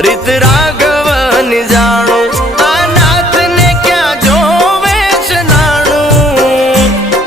ભૂત રાઘવની જાણો આ નાથને ક્યાં જોવે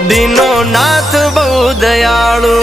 દીનો નાથ બહુ દયાળુ.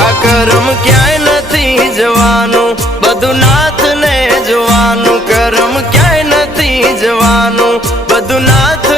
આ કરમ ક્યાંય નથી જવાનું, બધું નાથને જોવાનું. કરમ ક્યાંય નથી જવાનું, બધું જોવાનું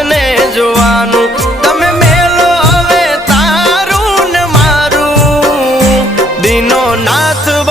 साथ